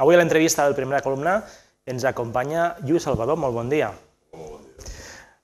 Avui a l'entrevista del primera columna ens acompanya Lluís Salvador, molt bon dia.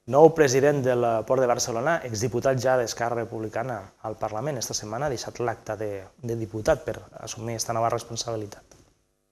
Nou president del Port de Barcelona, exdiputat ja d'Esquerra Republicana al Parlament, esta setmana ha deixat l'acte de, de diputat per assumir aquesta nova responsabilitat.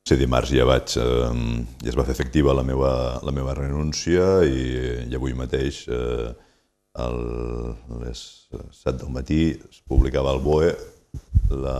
Sí, dimarts ja vaig, eh, ja es va fer efectiva la meva, la meva renúncia i, i avui mateix eh, a les 7 del matí es publicava al BOE la,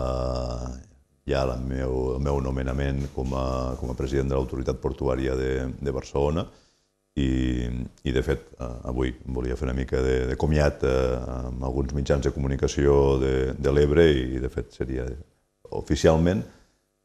ja el meu, el meu nomenament com a, com a president de l'autoritat portuària de, de Barcelona i, i de fet eh, avui volia fer una mica de, de comiat eh, amb alguns mitjans de comunicació de, de l'Ebre i de fet seria oficialment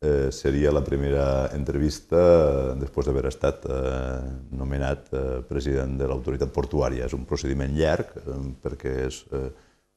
eh, seria la primera entrevista eh, després d'haver estat eh, nomenat eh, president de l'autoritat portuària. És un procediment llarg eh, perquè és eh,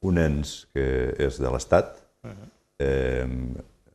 un ens que és de l'Estat. Eh,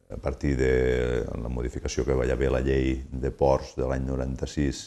a partir de la modificació que va haver la llei de ports de l'any 96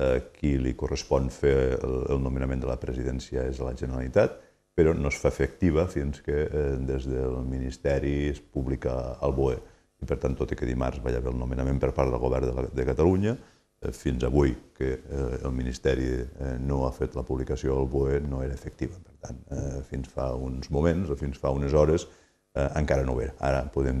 eh, qui li correspon fer el, el nomenament de la presidència és la Generalitat, però no es fa efectiva fins que eh, des del Ministeri es publica al BOE. I per tant, tot i que dimarts va haver el nomenament per part del govern de, Catalunya, eh, fins avui que eh, el Ministeri eh, no ha fet la publicació al BOE no era efectiva. Per tant, eh, fins fa uns moments o fins fa unes hores eh, encara no ho era. Ara podem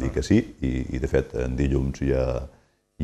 dir que sí i, i de fet, en dilluns ja,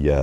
ja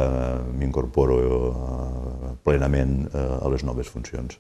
m'incorporo eh, plenament eh, a les noves funcions.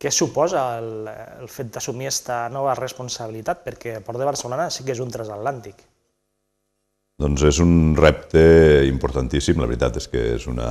Què suposa el, el fet d'assumir aquesta nova responsabilitat? Perquè Port de Barcelona sí que és un transatlàntic. Doncs és un repte importantíssim, la veritat és que és una,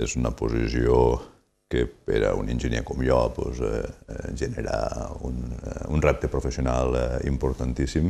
és una posició que per a un enginyer com jo doncs, eh, genera un, un repte professional importantíssim.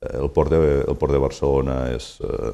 El port, de, el port de Barcelona és, eh,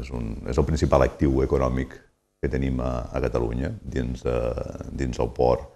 és, un, és el principal actiu econòmic que tenim a, a Catalunya. Dins, eh, dins el port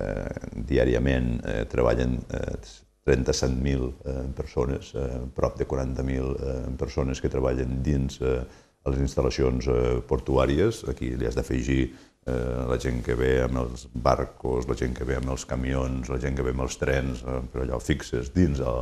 eh, diàriament eh, treballen eh, 37.000 eh, persones, eh, prop de 40.000 eh, persones que treballen dins eh, les instal·lacions eh, portuàries. Aquí li has d'afegir eh, la gent que ve amb els barcos, la gent que ve amb els camions, la gent que ve amb els trens, eh, però allò fixes dins a,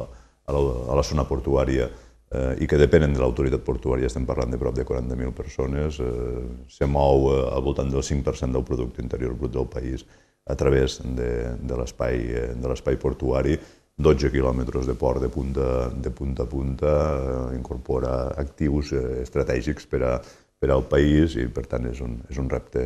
a, la, zona portuària eh, i que depenen de l'autoritat portuària, estem parlant de prop de 40.000 persones, eh, se mou eh, al voltant del 5% del producte interior brut del país a través de, de l'espai portuari, 12 quilòmetres de port de punta, de punta a punta, eh, incorpora actius eh, estratègics per, a, per al país i per tant és un, és un repte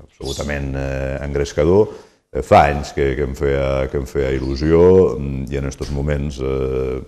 absolutament eh, engrescador. Eh, fa anys que, que, em feia, que em il·lusió mm, i en aquests moments eh,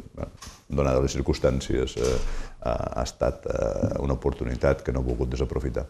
donades les circumstàncies, eh, ha estat eh, una oportunitat que no he volgut desaprofitar.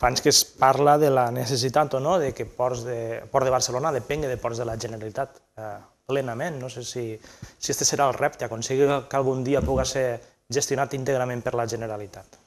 Fa anys que es parla de la necessitat o no de que Ports de, Port de Barcelona depengui de Ports de la Generalitat eh, plenament. No sé si, si serà el repte, aconseguir que algun dia pugui ser gestionat íntegrament per la Generalitat.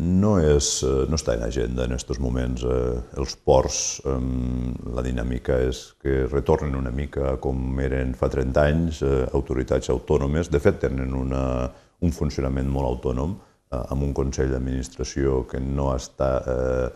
No, és, eh, no està en agenda en aquests moments. Eh, els ports, la dinàmica és que retornen una mica com eren fa 30 anys, eh, autoritats autònomes. De fet, tenen una, un funcionament molt autònom, amb un Consell d'Administració que no està eh,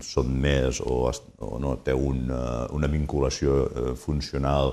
sotmès o, o no té una, una vinculació funcional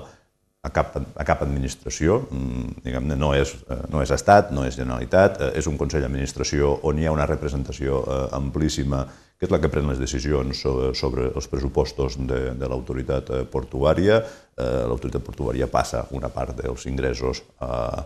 a cap, a cap administració, mm, diguem no és, eh, no és Estat, no és Generalitat, eh, és un Consell d'Administració on hi ha una representació eh, amplíssima que és la que pren les decisions sobre, els pressupostos de, de l'autoritat portuària. L'autoritat portuària passa una part dels ingressos a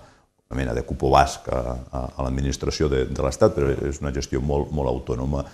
una mena de cupó basc a, a, a l'administració de, de l'Estat, però és una gestió molt, molt autònoma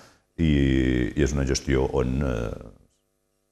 i, i és una gestió on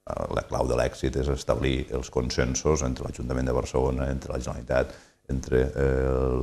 la clau de l'èxit és establir els consensos entre l'Ajuntament de Barcelona, entre la Generalitat, entre eh,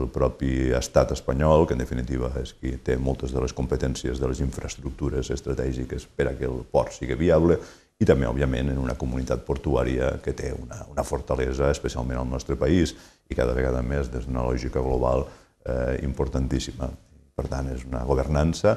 el propi estat espanyol, que en definitiva és qui té moltes de les competències de les infraestructures estratègiques per a que el port sigui viable, i també, òbviament, en una comunitat portuària que té una, una fortalesa, especialment al nostre país, i cada vegada més des d'una lògica global eh, importantíssima. Per tant, és una governança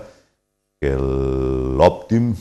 que l'òptim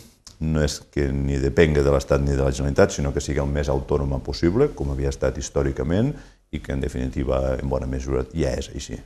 no és que ni depenga de l'Estat ni de la Generalitat, sinó que sigui el més autònoma possible, com havia estat històricament, i que en definitiva, en bona mesura, ja és així.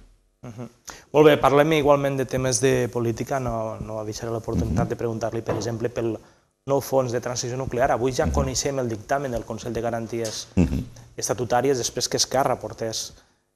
Uh -huh. Molt bé, parlem igualment de temes de política, no, no deixaré l'oportunitat uh -huh. de preguntar-li, per exemple, pel nou fons de transició nuclear. Avui ja uh -huh. coneixem el dictamen del Consell de Garanties uh -huh. Estatutàries després que Esquerra portés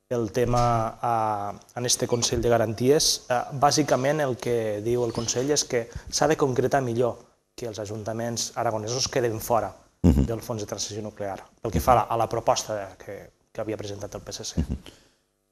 el tema a, en este Consell de Garanties. Eh, bàsicament el que diu el Consell és que s'ha de concretar millor que els ajuntaments aragonesos queden fora uh -huh. del fons de transició nuclear, pel que fa a la, a la proposta que, que havia presentat el PSC. Uh -huh.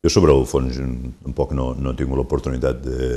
Jo sobre el fons tampoc no, no he tingut l'oportunitat de,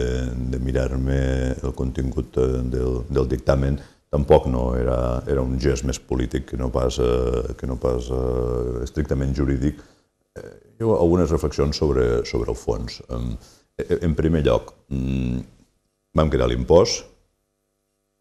de mirar-me el contingut eh, del, del dictamen, tampoc no era, era un gest més polític que no pas, eh, que no pas eh, estrictament jurídic. Eh, jo algunes reflexions sobre, sobre el fons. En primer lloc, mm, vam crear l'impost,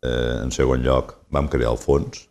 eh, en segon lloc, vam crear el fons,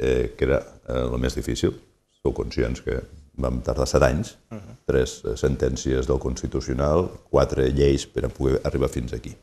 eh, que era eh, el més difícil. Sou conscients que vam tardar set anys, uh -huh. tres eh, sentències del Constitucional, quatre lleis per a poder arribar fins aquí.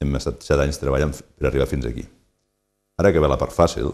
Hem estat set anys treballant per arribar fins aquí. Ara que ve la part fàcil,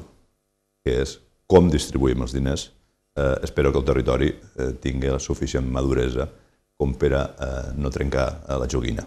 que és com distribuïm els diners, eh, espero que el territori eh, tingui la suficient maduresa com per a eh, no trencar eh, la joguina.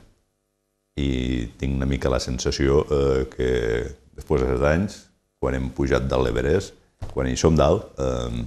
I tinc una mica la sensació eh, que després de set anys quan hem pujat dalt l'Everest, quan hi som dalt, eh,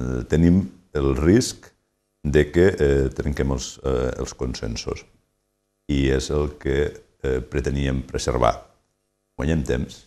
eh, tenim el risc de que eh, trenquem els, eh, els consensos. I és el que eh, preteníem preservar. Guanyem temps,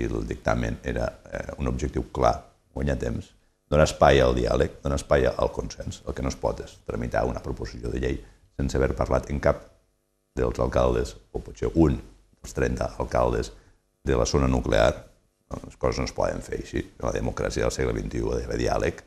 i el dictamen era eh, un objectiu clar, guanyar temps, donar espai al diàleg, donar espai al consens. El que no es pot és tramitar una proposició de llei sense haver parlat en cap dels alcaldes, o potser un dels 30 alcaldes de la zona nuclear, les coses no es poden fer així. La democràcia del segle XXI ha d'haver diàleg.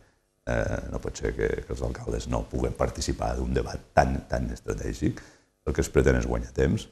Eh, no pot ser que, que els alcaldes no puguem participar d'un debat tan, tan estratègic. El que es pretén és guanyar temps,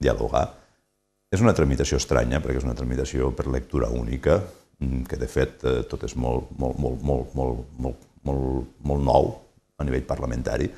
dialogar. És una tramitació estranya, perquè és una tramitació per lectura única, mm, que de fet eh, tot és molt, molt, molt, molt, molt, molt, molt, molt nou a nivell parlamentari.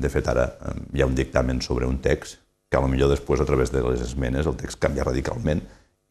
De fet, ara eh, hi ha un dictamen sobre un text que a lo millor després, a través de les esmenes, el text canvia radicalment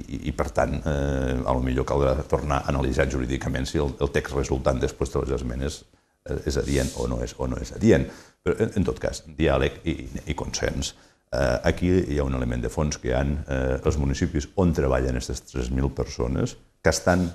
i, i per tant, eh, a lo millor caldrà tornar a analitzar jurídicament si el, el text resultant després de les esmenes eh, és adient o no és, o no és adient. Però, en, en tot cas, diàleg i, i consens. Eh, aquí hi ha un element de fons que hi ha eh, els municipis on treballen aquestes 3.000 persones que estan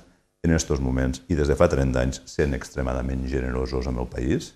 en aquests moments i des de fa 30 anys sent extremadament generosos amb el país,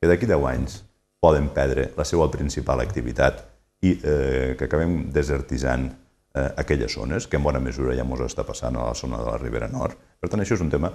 que d'aquí 10 anys poden perdre la seva principal activitat i eh, que acabem desertitzant eh, aquelles zones, que en bona mesura ja ens està passant a la zona de la Ribera Nord. Per tant, això és un tema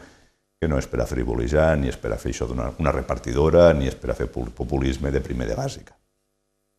que no és per a frivolitzar, ni és per a fer això d'una una repartidora, ni és per a fer populisme de primer de bàsica.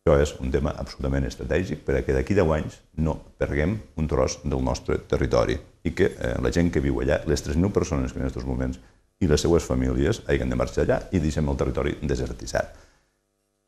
Això és un tema absolutament estratègic per a que d'aquí 10 anys no perguem un tros del nostre territori i que eh, la gent que viu allà, les 3.000 persones que en aquests moments i les seues famílies hagin de marxar allà i deixem el territori desertitzat.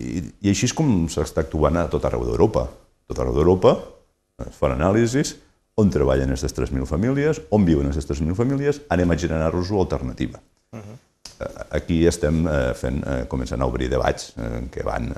I, i així és com s'està actuant a tot arreu d'Europa. Tot arreu d'Europa es fan anàlisis, on treballen aquestes 3.000 famílies, on viuen aquestes 3.000 famílies, anem a generar-los alternativa. Uh -huh. Aquí estem eh, fent, eh, començant a obrir debats eh, que van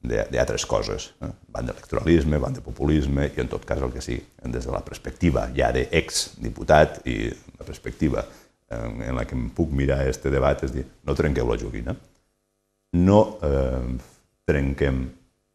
d'altres coses. Van d'electoralisme, van de populisme i en tot cas el que sí, des de la perspectiva ja d'ex-diputat i la perspectiva en la que em puc mirar aquest debat és dir, no trenqueu la joguina, no eh, trenquem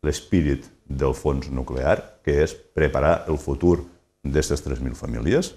l'espírit del fons nuclear, que és preparar el futur d'aquestes 3.000 famílies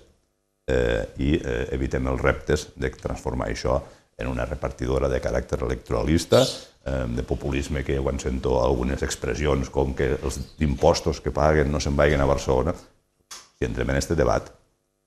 eh, i eh, evitem els reptes de transformar això en una repartidora de caràcter electoralista, eh, de populisme, que ho sento algunes expressions, com que els impostos que paguen no se'n vagin a Barcelona. Si entrem en aquest debat,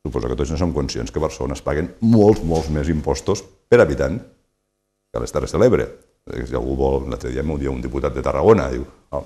suposo que tots no som conscients que a Barcelona es paguen molts, molts més impostos per habitant que a les Terres de l'Ebre. Si algú vol, l'altre dia m'ho diu un diputat de Tarragona, diu, oh,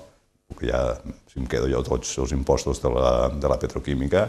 que ja, si em quedo jo tots els impostos de la, de la petroquímica,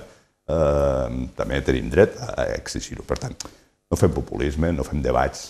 eh, també tenim dret a exigir-ho. Per tant, no fem populisme, no fem debats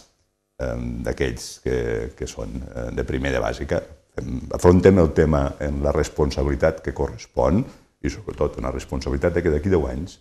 eh, d'aquells que, que són eh, de primer de bàsica. Fem, afrontem el tema en la responsabilitat que correspon i sobretot en la responsabilitat de que d'aquí 10 anys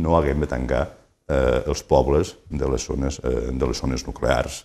no haguem de tancar eh, els pobles de les, zones, eh, de les zones nuclears.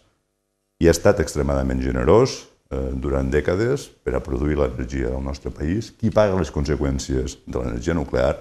I ha estat extremadament generós, Eh, durant dècades per a produir l'energia del nostre país. Qui paga les conseqüències de l'energia nuclear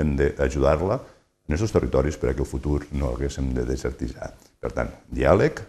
hem d'ajudar-la en aquests territoris per a que el futur no haguéssim de desertitzar. Per tant, diàleg,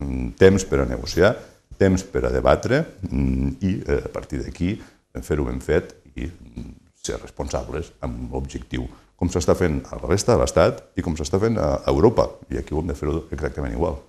mm, temps per a negociar, temps per a debatre mm, i eh, a partir d'aquí fer-ho ben fet i mm, ser responsables amb l'objectiu, com s'està fent a la resta de l'Estat i com s'està fent a Europa. I aquí ho hem de fer-ho exactament igual.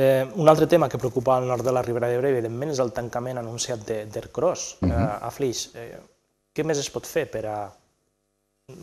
Eh, un altre tema que preocupa al nord de la Ribera d'Ebre, evidentment, és el tancament anunciat d'Aircross uh -huh. eh, a Flix. Eh, què més es pot fer per a,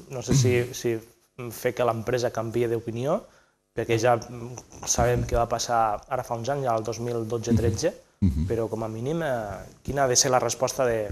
no sé si, si fer que l'empresa canvi d'opinió, perquè ja sabem què va passar ara fa uns anys, ja el 2012-13, uh -huh. però com a mínim eh, quina ha de ser la resposta de,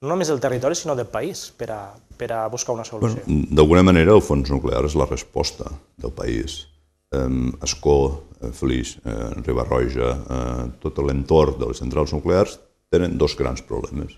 no només del territori, sinó del país, per a, per a buscar una solució. Bueno, D'alguna manera, el fons nuclear és la resposta del país. Escó, eh, Flix, eh, Ribarroja, eh, tot l'entorn de les centrals nuclears tenen dos grans problemes.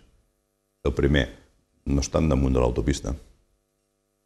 El primer, no estan damunt de l'autopista.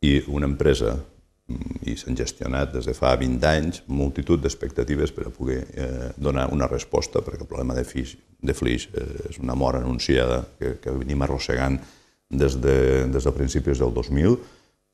I una empresa i s'han gestionat des de fa 20 anys multitud d'expectatives per a poder eh, donar una resposta, perquè el problema de, Flix, de Flix eh, és una mort anunciada que, que venim arrossegant des de, des de principis del 2000,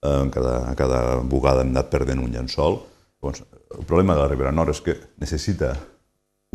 eh, cada, cada bugada hem anat perdent un llençol. Llavors, el problema de la Ribera Nord és que necessita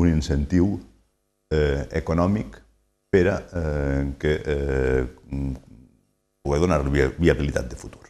un incentiu eh, econòmic per a eh, que eh, poder donar viabilitat de futur.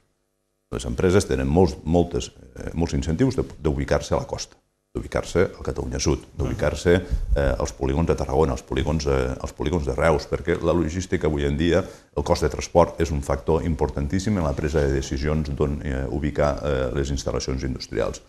Les empreses tenen molts, moltes, eh, molts incentius d'ubicar-se a la costa, d'ubicar-se al Catalunya Sud, d'ubicar-se eh, als polígons de Tarragona, als polígons, eh, als polígons de Reus, perquè la logística avui en dia, el cost de transport és un factor importantíssim en la presa de decisions d'on eh, ubicar eh, les instal·lacions industrials.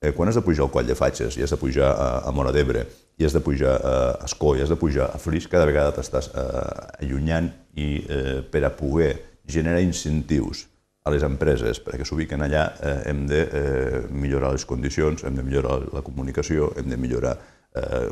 Eh, quan has de pujar al Coll de Fatxes i has de pujar a, a Mora d'Ebre i has de pujar a Escó i has de pujar a Flix, cada vegada t'estàs eh, allunyant i eh, per a poder generar incentius a les empreses perquè s'ubiquen allà eh, hem de eh, millorar les condicions, hem de millorar la comunicació, hem de millorar eh,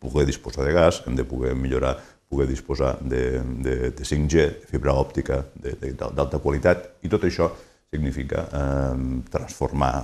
poder disposar de gas, hem de poder millorar poder disposar de, de, de 5G, de fibra òptica d'alta qualitat, i tot això significa eh, transformar,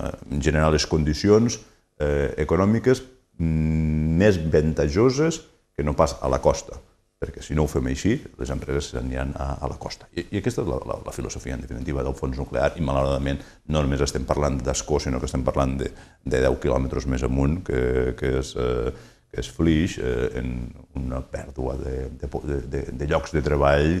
generar les condicions eh, econòmiques mm, més ventajoses que no pas a la costa perquè si no ho fem així, les empreses s'aniran a, a la costa. I, I aquesta és la, la, la filosofia, en definitiva, del fons nuclear, i malauradament no només estem parlant d'Escó, sinó que estem parlant de, de 10 quilòmetres més amunt, que, que és, eh, que és Flix, eh, en una pèrdua de, de, de, de llocs de treball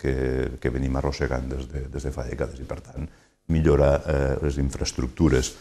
que, que venim arrossegant des de, des de fa dècades, i per tant, millorar eh, les infraestructures.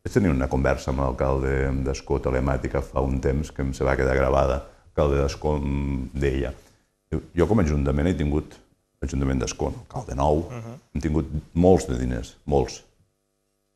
Vaig tenir una conversa amb l'alcalde d'Escó telemàtica fa un temps que em se va quedar gravada, alcalde d'Escó deia. Jo com a Ajuntament he tingut, Ajuntament d'Escó, alcalde nou, uh -huh. hem tingut molts de diners, molts.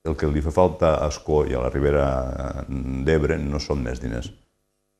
El que li fa falta a Escó i a la Ribera d'Ebre no són més diners,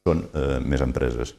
són eh, més empreses,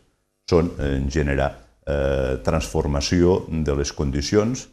són eh, generar eh, transformació de les condicions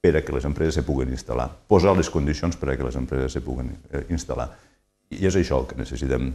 per a que les empreses se puguen instal·lar, posar les condicions per a que les empreses se puguen eh, instal·lar. I és això el que necessitem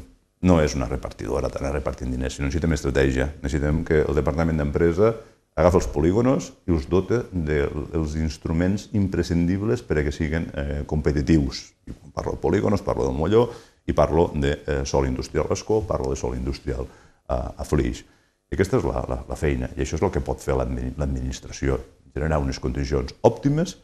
no és una repartidora, t'anà repartint diners, sinó necessitem estratègia. Necessitem que el Departament d'Empresa agafa els polígonos i els dota dels instruments imprescindibles per a que siguin eh, competitius. I quan parlo de polígonos, parlo del Molló i parlo de eh, sol industrial Escó, parlo de sol industrial a, Flix. I aquesta és la, la, feina, i això és el que pot fer l'administració, generar unes condicions òptimes,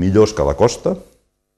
millors que la costa,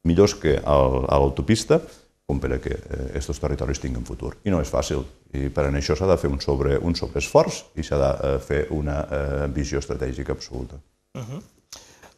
millors que a l'autopista, com per a que aquests territoris tinguin futur. I no és fàcil, i per a això s'ha de fer un, sobre, un sobreesforç i s'ha de eh, fer una eh, visió estratègica absoluta. -huh.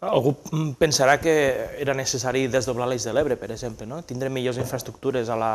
Algú pensarà que era necessari desdoblar l'Eix de l'Ebre, per exemple, no? tindre millors infraestructures a la,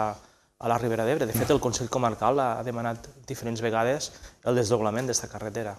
a la Ribera d'Ebre. De fet, el Consell Comarcal ha demanat diferents vegades el desdoblament d'aquesta carretera.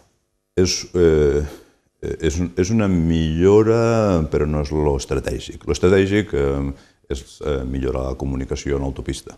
És, eh, és, és una millora, però no és l'estratègic. L'estratègic eh, és eh, millorar la comunicació en autopista.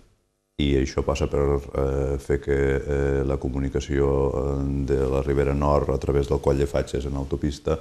I això passa per eh, fer que eh, la comunicació eh, de la Ribera Nord a través del Coll de Fatxes en autopista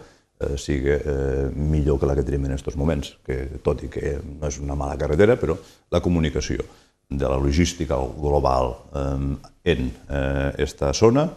sigui eh, millor que la que tenim en aquests moments, que tot i que no és una mala carretera, però la comunicació de la logística global eh, en aquesta eh, zona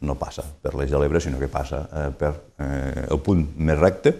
no passa per l'Eix de l'Ebre, sinó que passa eh, per eh, el punt més recte,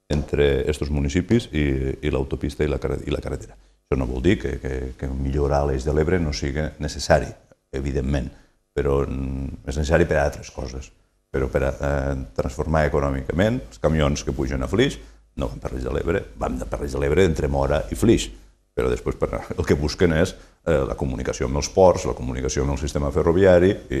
entre aquests municipis i, i l'autopista i, la, i la carretera. Això no vol dir que, que, que millorar l'eix de l'Ebre no sigui necessari, evidentment, però és necessari per a altres coses. Però per a eh, transformar econòmicament, els camions que pugen a Flix no van per l'eix de l'Ebre, van per l'eix de l'Ebre entre Mora i Flix però després el que busquen és eh, la comunicació amb els ports, la comunicació amb el sistema ferroviari i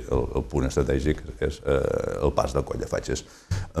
el, el punt estratègic és eh, el pas del Coll de Fatxes.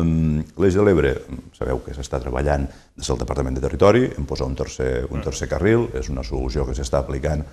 Um, L'Eix de l'Ebre, sabeu que s'està treballant des del Departament de Territori en posar un tercer, un tercer carril, és una solució que s'està aplicant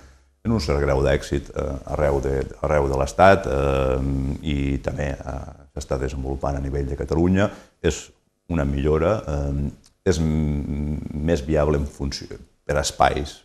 en un cert grau d'èxit eh, arreu de, arreu de l'Estat eh, i també eh, s'està desenvolupant a nivell de Catalunya. És una millora, eh, és més viable en funció per espais,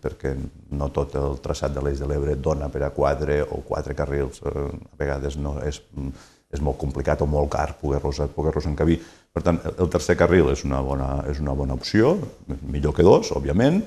perquè no tot el traçat de l'Eix de l'Ebre dona per a quatre o quatre carrils. Eh, a vegades no és, és molt complicat o molt car poder-los poder, encabir. Per tant, el tercer carril és una bona, és una bona opció, millor que dos, òbviament,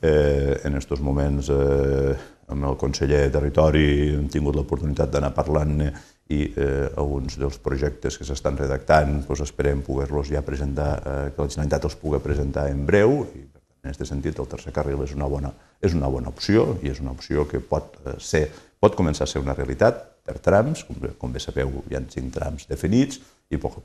Eh, en aquests moments eh, amb el conseller de Territori hem tingut l'oportunitat d'anar parlant-ne i eh, alguns dels projectes que s'estan redactant doncs esperem poder-los ja presentar, eh, que la Generalitat els pugui presentar en breu i per tant, en aquest sentit el tercer carril és una bona, és una bona opció i és una opció que pot, eh, ser, pot començar a ser una realitat per trams, com, com bé sabeu hi ha cinc trams definits i a poc a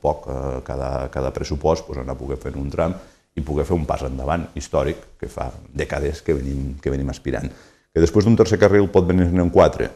poc eh, cada, cada pressupost doncs, anar a poder fer un tram i poder fer un pas endavant històric que fa dècades que venim, que venim aspirant. Que després d'un tercer carril pot venir en quatre,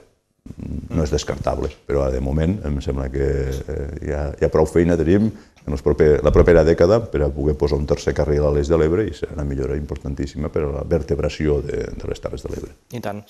no és descartable, però de moment em sembla que eh, ja, ja prou feina tenim en els proper, la propera dècada per a poder posar un tercer carril a l'eix de l'Ebre i serà una millora importantíssima per a la vertebració de, de les Terres de l'Ebre. I tant.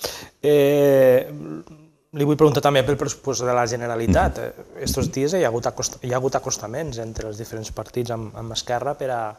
Eh, li vull preguntar també pel pressupost de la Generalitat. Mm -hmm. Estos dies hi ha hagut, acost hi ha hagut acostaments entre els diferents partits amb, amb Esquerra per a,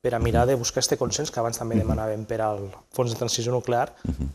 per a mirar de buscar aquest consens que abans també demanàvem per al Fons de Transició Nuclear,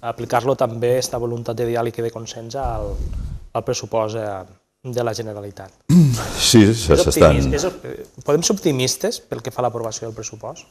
aplicar-lo també, aquesta voluntat de diàleg i de consens al, al pressupost eh, de la Generalitat. Sí, s'estan... Podem ser optimistes pel que fa a l'aprovació del pressupost?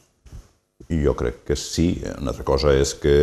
Jo crec que sí. Una altra cosa és que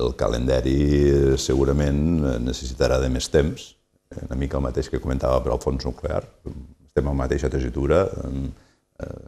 el calendari segurament necessitarà de més temps, una mica el mateix que comentava per al fons nuclear. Estem en la mateixa tesitura,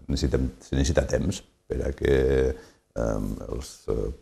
necessitem, necessita temps per a que eh, els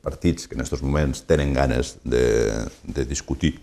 partits que en aquests moments tenen ganes de, de discutir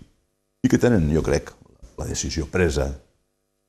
i que tenen, jo crec, la decisió presa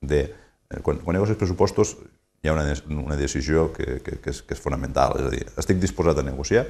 de... Eh, quan, quan negocies pressupostos hi ha una, una decisió que, que, que, és, que és fonamental, és a dir, estic disposat a negociar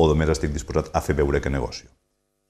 o només estic disposat a fer veure que negocio.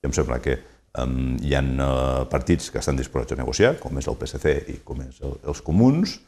I em sembla que hi ha uh, partits que estan disposats a negociar, com és el PSC i com és el, els comuns,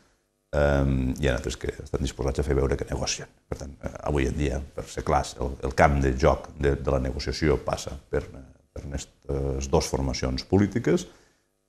Um, hi ha altres que estan disposats a fer veure que negocien. Per tant, eh, avui en dia, per ser clars, el, el camp de joc de, de la negociació passa per, per aquestes dues formacions polítiques.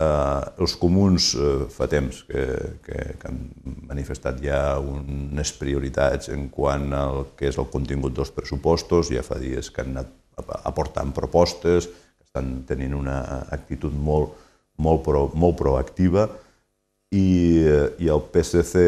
Uh, els comuns uh, fa temps que, que, que han manifestat ja unes prioritats en quant al que és el contingut dels pressupostos, ja fa dies que han anat aportant propostes, estan tenint una actitud molt, molt, pro, molt proactiva, i, i el PSC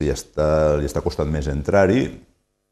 li està, li està costant més entrar-hi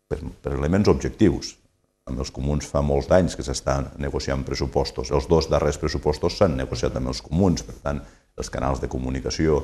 per, per elements objectius. Amb els comuns fa molts anys que s'estan negociant pressupostos. Els dos darrers pressupostos s'han negociat amb els comuns, per tant, els canals de comunicació,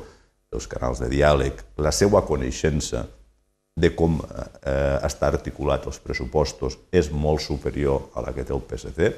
els canals de diàleg, la seva coneixença de com eh, està articulat els pressupostos és molt superior a la que té el PSC,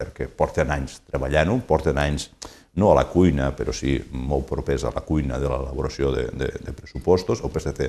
perquè porten anys treballant-ho, porten anys no a la cuina, però sí molt propers a la cuina de l'elaboració de, de, de pressupostos. El PSC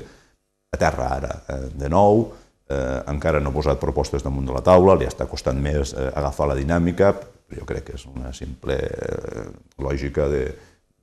a terra ara eh, de nou, eh, encara no ha posat propostes damunt de la taula, li està costant més eh, agafar la dinàmica, però jo crec que és una simple eh, lògica de,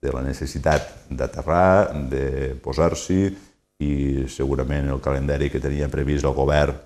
de la necessitat d'aterrar, de posar-s'hi, i segurament el calendari que tenia previst el govern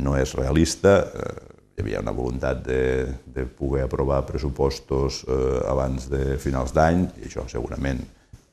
no és realista. Eh, hi havia una voluntat de, de poder aprovar pressupostos eh, abans de finals d'any, i això segurament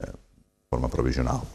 eh, forma provisional,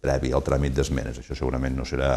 previ al tràmit d'esmenes. Això segurament no serà,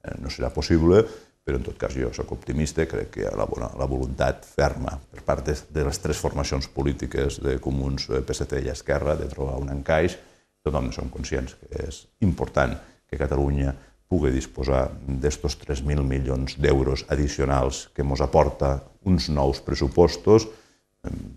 eh, no serà possible, però en tot cas jo sóc optimista, crec que hi ha la, bona, la voluntat ferma per part de, de les tres formacions polítiques de Comuns, eh, PSC i Esquerra de trobar un encaix. Tothom som conscients que és important que Catalunya pugui disposar d'estos 3.000 milions d'euros addicionals que ens aporta uns nous pressupostos.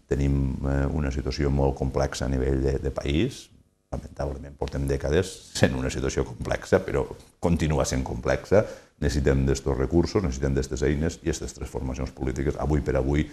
Tenim eh, una situació molt complexa a nivell de, de país, lamentablement portem dècades sent una situació complexa, però continua sent complexa. Necessitem d'estos recursos, necessitem d'aquestes eines i aquestes transformacions polítiques, avui per avui,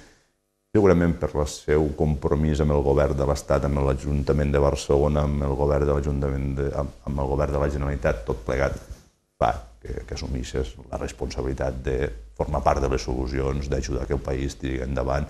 segurament per el seu compromís amb el govern de l'Estat, amb l'Ajuntament de Barcelona, amb el govern de l'Ajuntament, amb el govern de la Generalitat, tot plegat, va, que, que assumeixes la responsabilitat de formar part de les solucions, d'ajudar que el país tiri endavant,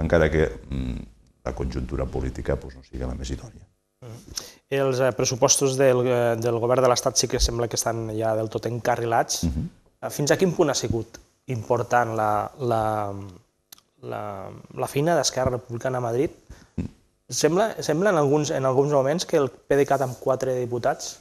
encara que mm, la conjuntura política pues, no sigui la més idònia. Mm. Els eh, pressupostos del, eh, del govern de l'Estat sí que sembla que estan ja del tot encarrilats. Uh -huh. Fins a quin punt ha sigut important la, la, la, la feina d'Esquerra Republicana a Madrid. Sembla, sembla en, alguns, en alguns moments que el PDeCAT amb quatre diputats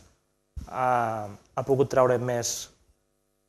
ha, ha pogut treure més,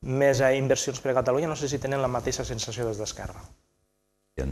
més eh, inversions per a Catalunya. No sé si tenen la mateixa sensació des d'Esquerra. Hi, ha,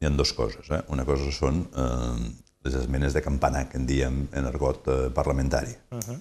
hi ha dues coses. Eh? Una cosa són eh, les esmenes de campanar, que en diem en argot eh, parlamentari. Uh -huh.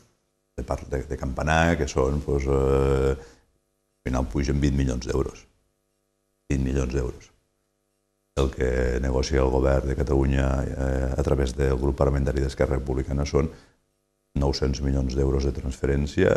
de, de, de campanar, que són, doncs, eh, al final pugen 20 milions d'euros. 20 milions d'euros. El que negocia el govern de Catalunya eh, a través del grup parlamentari d'Esquerra Republicana són 900 milions d'euros de transferència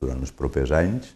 durant els propers anys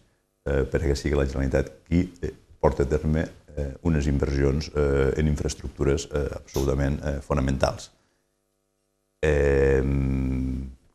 eh, perquè sigui la Generalitat qui eh, porta a terme eh, unes inversions eh, en infraestructures eh, absolutament eh, fonamentals.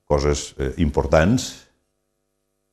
Coses eh, importants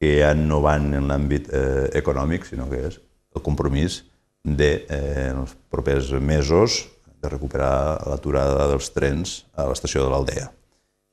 que ja no van en l'àmbit eh, econòmic, sinó que és el compromís de, eh, en els propers mesos de recuperar l'aturada dels trens a l'estació de l'Aldea.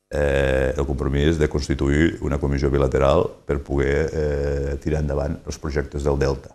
Eh, el compromís de constituir una comissió bilateral per poder eh, tirar endavant els projectes del Delta.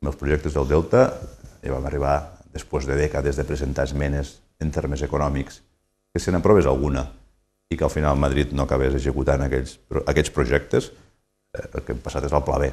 Amb els projectes del Delta ja vam arribar, després de dècades de presentar esmenes en termes econòmics, que se n'aprovés alguna i que al final Madrid no acabés executant aquests projectes, eh, el que hem passat és el pla B.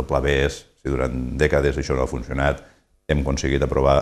El pla B és si durant dècades això no ha funcionat, hem aconseguit aprovar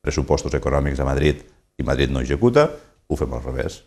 pressupostos econòmics a Madrid i Madrid no executa, ho fem al revés.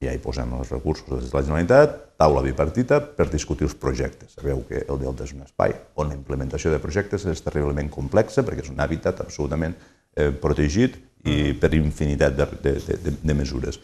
Ja hi posem els recursos des de la Generalitat, taula bipartita per discutir els projectes. Sabeu que el Delta és un espai on la implementació de projectes és terriblement complexa perquè és un hàbitat absolutament eh, protegit i per infinitat de, de, de, de mesures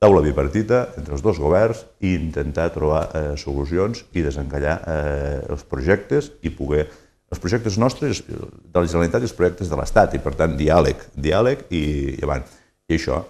taula bipartita entre els dos governs i intentar trobar eh, solucions i desencallar eh, els projectes i poder els projectes nostres de la Generalitat i els projectes de l'Estat i per tant diàleg, diàleg i, i avant. I això,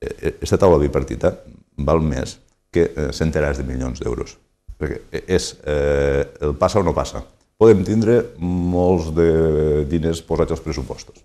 aquesta eh, taula bipartita val més que eh, centenars de milions d'euros. Perquè és eh, el passa o no passa. Podem tindre molts de diners posats als pressupostos,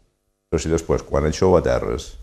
però si després, quan això ho aterres,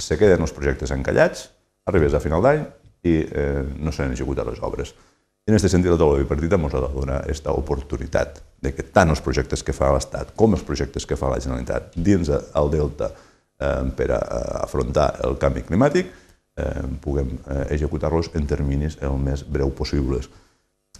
se queden els projectes encallats, arribes a final d'any i eh, no s'han executat les obres. I en aquest sentit, la taula bipartita ens ha de donar aquesta oportunitat de que tant els projectes que fa l'Estat com els projectes que fa la Generalitat dins el Delta eh, per a afrontar el canvi climàtic eh, puguem eh, executar-los en terminis el més breu possibles.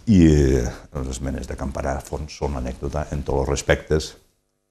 I eh, les esmenes de campanar fons són anècdota en tots els respectes,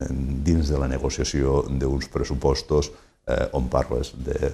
dins de la negociació d'uns pressupostos on parles de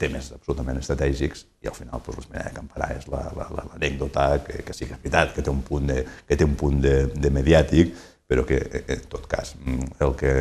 temes absolutament estratègics i al final doncs, l'esmena de Camparà és l'anècdota la, la, que, que sí que és veritat, que té un punt de, que té un punt de, de mediàtic, però que en tot cas mm, el que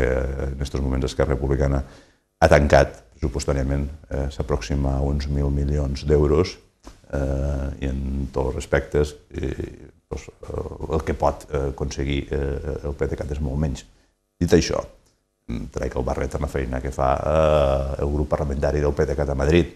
en aquests moments Esquerra Republicana ha tancat pressupostàriament eh, s'aproxima a uns 1.000 milions d'euros eh, i en tots els respectes i, doncs, el que pot eh, aconseguir eh, el PDeCAT és molt menys. Dit això, trec el barret en la feina que fa eh, el grup parlamentari del PDeCAT a Madrid,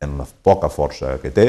en la poca força que té,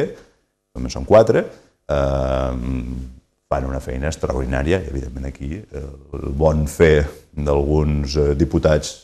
només són quatre, eh, fan una feina extraordinària i, evidentment, aquí el bon fer d'alguns eh, diputats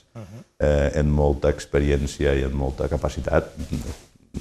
eh, en molta experiència i en molta capacitat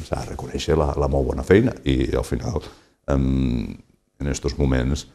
s'ha de reconèixer la, la molt bona feina i, al final, eh, en aquests moments,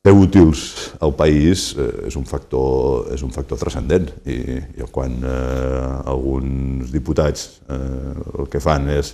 ser útils al país eh, és un factor, és un factor transcendent. I, i quan eh, alguns diputats eh, el que fan és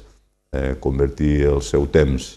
eh, convertir el seu temps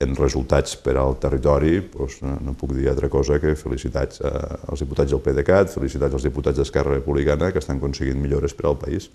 en resultats per al territori, doncs no, no puc dir altra cosa que felicitats als diputats del PDeCAT, felicitats als diputats d'Esquerra Republicana que estan aconseguint millores per al país.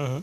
Uh -huh.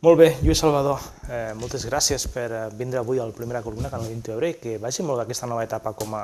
Molt bé, Lluís Salvador, eh, moltes gràcies per eh, vindre avui al Primera Columna, Canal 20 i que vagi molt d'aquesta nova etapa com a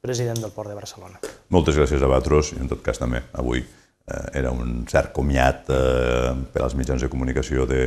president del Port de Barcelona. Moltes gràcies a vosaltres i en tot cas també avui eh, era un cert comiat eh, per als mitjans de comunicació de,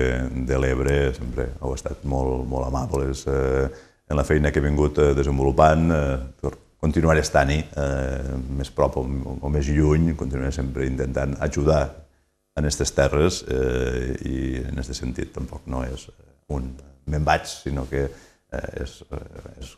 de l'Ebre, sempre heu estat molt, molt amables eh, en la feina que he vingut eh, desenvolupant, eh, continuaré estant-hi eh, més prop o, o més lluny, continuaré sempre intentant ajudar en aquestes terres eh, i en aquest sentit tampoc no és un me'n vaig, sinó que eh, és, eh, és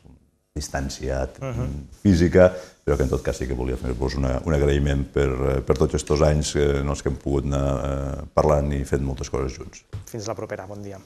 distanciat uh -huh. física, però que en tot cas sí que volia fer-vos un agraïment per, per tots aquests anys en els que hem pogut anar eh, parlant i fent moltes coses junts. Fins la propera, bon dia.